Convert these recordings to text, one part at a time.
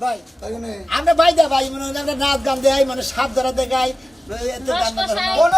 তাই না আমরা ভাই দা ভাই মনে হয় আমরা নাচ গান দেয় মানে সাপ ধরা দেখাই এত গান না করে। কোন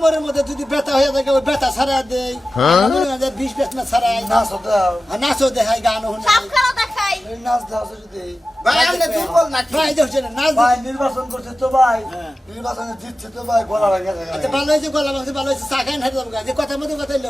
কোমরের মধ্যে যদি ব্যথা হয়ে থাকে ওই ব্যথা ছাড়া দেয় মনে হয় বিষ বেচনা ছাড়াই নাচ নাচও দাও যদি। ভাই আমরা দুর্বল নাকি? ভাই দেখছে না নাচ ভাই নির্বাচন করছে তো ভাই। হ্যাঁ। নির্বাচনে জিতছে তো ভাই গলা ভেঙে আচ্ছা ভালো হয়েছে গলা ভাঙছে ভালো হয়েছে চা খাই হাঁটে যে কথা মতো কথা হইল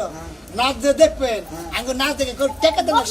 নাচ যে দেখবেন আঙ্গুর নাচ দেখে টেকা দেবেন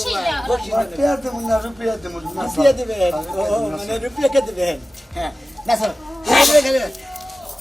রুপিয়া দেবো না রুপিয়া দেবো রুপিয়া দিবেন। ও, মানে রুপিয়া কে দিবেন? হ্যাঁ না স্যার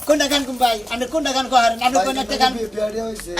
কোনটা গান ভাই আপনি কোনটা গান কহারেন আপনি কোন একটা গান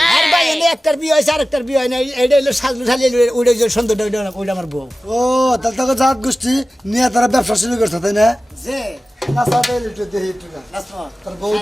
আর ভাই এনে একটার বিয়ে হয়েছে আর একটার বিয়ে হয় না এইটা হইল সাজলু সাজিয়ে ওইটা যে সুন্দরটা ওইটা ওইটা আমার বউ। ও তাহলে তোকে জাত গোষ্ঠী নিয়ে তারা ব্যবসা শুরু করছে তাই না? যে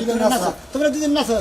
তোমরা নাচা। নাচো।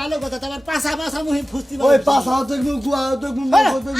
ভালো কথা তোমার পাশা পাশা মুহি ফুসতি ওই পাশা দেখব গুয়া দেখব দেখব আরে ভাই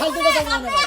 ফালতু কথা বলো না।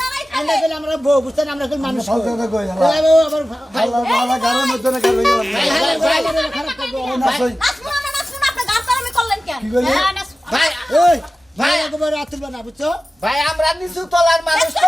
দাঁড়াই আমরা। গেলে আমরা বউ বুঝছেন? আমরা গেলে মানুষ ফালতু কথা কই, আবার আবার আল্লাহ আল্লাহ মধ্যে না গাড়ি গেলাম ভাই ভাই খারাপ করব নাচ ওই নাচবো না, নাচবো আপনি গান তারামি করলেন কেন? কি করলি? হ্যাঁ, ভাই ওই। ভাই একবার রাত না বুঝছ ভাই আমরা নিচু তলার মানুষ তো।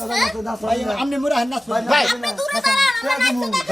হ্যাঁ? আমনে মুরা হান নাচ ভাই আপনি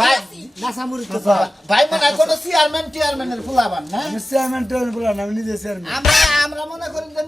ভাই। নাচা মুরি তো ভাই মনে হয় কোনো চেয়ারম্যান টিয়ারম্যানের ফুলাবান না আমি চেয়ারম্যান টেয়ারম্যান বললাম আমি নিজে চেয়ারম্যান আমরা আমরা মনে করি যে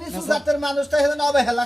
অবহেলা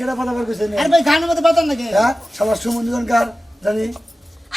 তোরা কেটা পাতা বার করছে আরে ভাই গানের মধ্যে বাতান নাকি? হ্যাঁ সবার সুমন্দিজন কার জানি।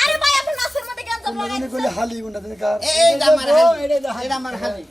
আরে ভাই, আপনি নাচের মধ্যে গান চাপ তোমরা কইলে হালি গুন্ডা জানি কার। এই আমার হালি এটা হলো। হালি। আমার হালি।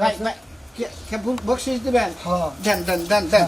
ভাই ভাই কে- কে দিবেন? হ্যাঁ। দেন দেন দেন দেন।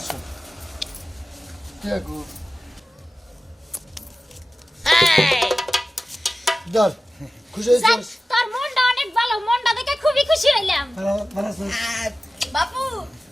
ঠিক দর খুশি যাক, তোর মনটা অনেক ভালো। মনটা দেখে খুবই খুশি হইলাম। ভালো ভালো বাপু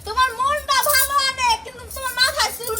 তোমার মনটা ভালো অনেক কিন্তু তোমার মাথায় চুল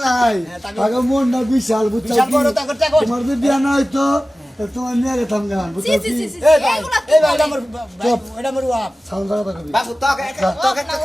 হ্যাঁ, মন না বিশাল বুঝছ তোমার যদি বিয়া না হইতো তা তোমার নিয়ে গেতাম গান বুঝছ বাবু তোকে একটা-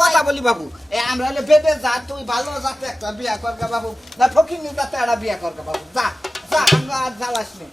কথা বলি বাবু। এ আমরা হলে বেবে যা তুই ভালো যাতে একটা বিয়া করগা বাবু। না ফকিনি যাতে একটা বিয়া করগা বাবু। যা যা আমরা আর জ্বালাস নি।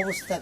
অবস্থা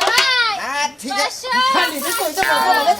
ভাই, হ্যাঁ ঠিক আছে।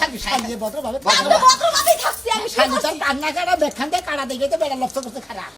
বসো। শালি রে কইতে ভদ্রভাবে থাকি শালি ভদ্রভাবে আমি ভদ্রভাবেই থাকছি, আমি তার কান্না কাটা বেখান দিয়ে কাটা দেখে তো বেড়া লক্ষ্য করতে খারাপ।